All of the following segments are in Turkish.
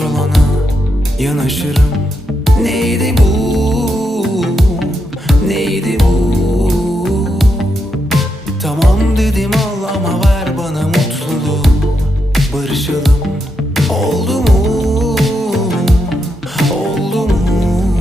zamana yanaşırım Neydi bu? Neydi bu? Tamam dedim al ama ver bana mutluluğu Barışalım Oldu mu? Oldu mu?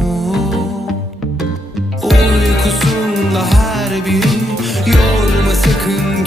Uykusunda her biri Yorma sakın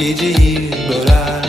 Geceyi böler.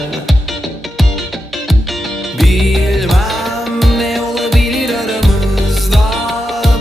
Bilmem ne olabilir aramızda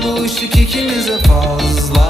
Bu ışık ikimize fazla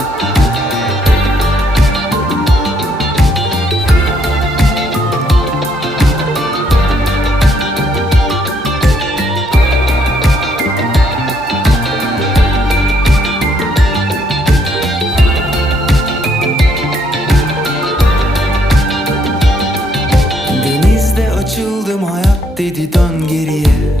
Açıldım hayat dedi dön geriye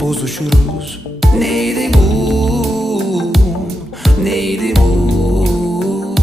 Bozuşuruz Neydi bu? Neydi bu?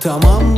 Tamam